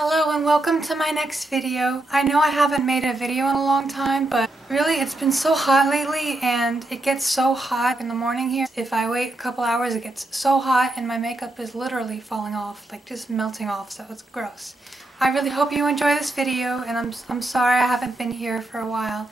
Hello and welcome to my next video. I know I haven't made a video in a long time, but really it's been so hot lately and it gets so hot in the morning here. If I wait a couple hours it gets so hot and my makeup is literally falling off, like just melting off, so it's gross. I really hope you enjoy this video and I'm, I'm sorry I haven't been here for a while.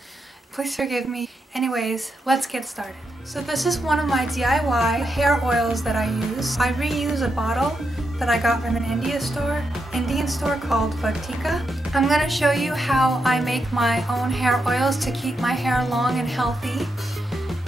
Please forgive me. Anyways, let's get started. So this is one of my DIY hair oils that I use. I reuse a bottle that I got from an India store, Indian store called Vatika. I'm to show you how I make my own hair oils to keep my hair long and healthy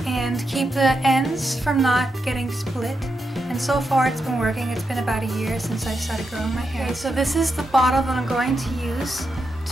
and keep the ends from not getting split. And so far it's been working. It's been about a year since I started growing my hair. Okay, so this is the bottle that I'm going to use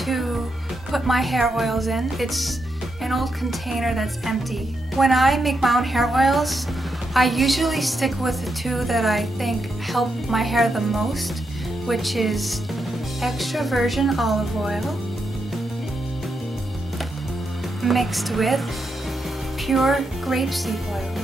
to put my hair oils in. It's an old container that's empty. When I make my own hair oils, I usually stick with the two that I think help my hair the most, which is extra virgin olive oil mixed with pure grapeseed oil.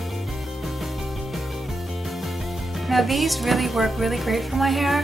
Now these really work really great for my hair.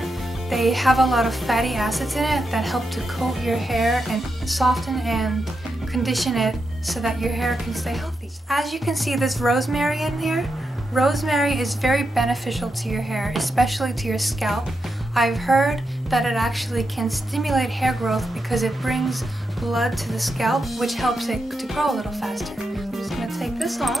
They have a lot of fatty acids in it that help to coat your hair and soften and condition it so that your hair can stay healthy. As you can see, there's rosemary in here. Rosemary is very beneficial to your hair, especially to your scalp. I've heard that it actually can stimulate hair growth because it brings blood to the scalp, which helps it to grow a little faster. I'm just going to take this off,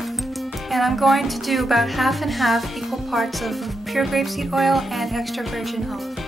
and I'm going to do about half and half equal parts of pure grapeseed oil and extra virgin olive.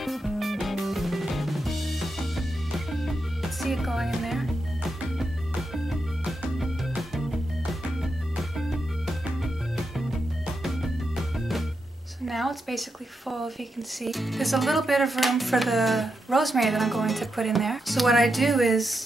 Now it's basically full if you can see. There's a little bit of room for the rosemary that I'm going to put in there. So what I do is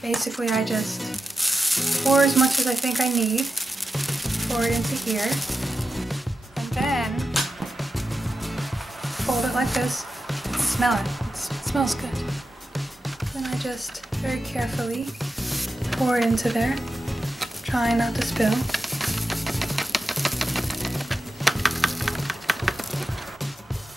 basically I just pour as much as I think I need, pour it into here, and then fold it like this, smell it, it smells good. Then I just very carefully pour it into there, trying not to spill.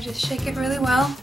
Just shake it really well.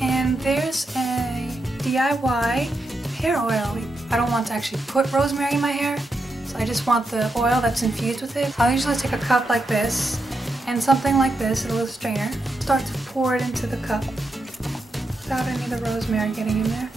And there's a DIY hair oil. I don't want to actually put rosemary in my hair, so I just want the oil that's infused with it. I'll usually take a cup like this and something like this, a little strainer, start to pour it into the cup without any of the rosemary getting in there.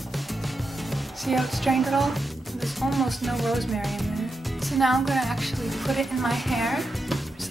See how it's strained it all? There's almost no rosemary in there. So now I'm going to actually put it in my hair.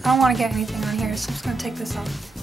I don't want to get anything on here, so I'm just going to take this off.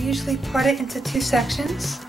Usually part it into two sections,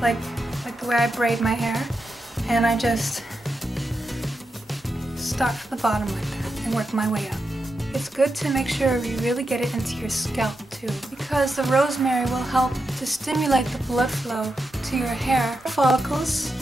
like, like the way I braid my hair, and I just start from the bottom like that and work my way up. It's good to make sure you really get it into your scalp too, because the rosemary will help to stimulate the blood flow to your hair follicles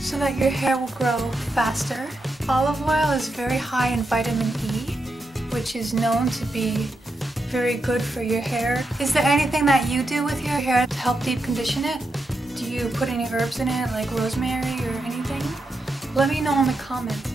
so that your hair will grow faster. Olive oil is very high in vitamin E, which is known to be very good for your hair. Is there anything that you do with your hair to help deep condition it? Do you put any herbs in it like rosemary or anything? Let me know in the comments.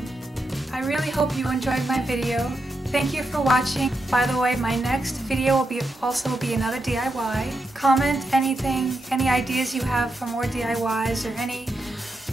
I really hope you enjoyed my video. Thank you for watching. By the way, my next video will be also be another DIY. Comment anything, any ideas you have for more DIYs or any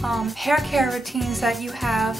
um, hair care routines that you have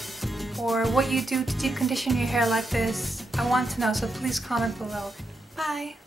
or what you do to deep condition your hair like this. I want to know, so please comment below. Bye.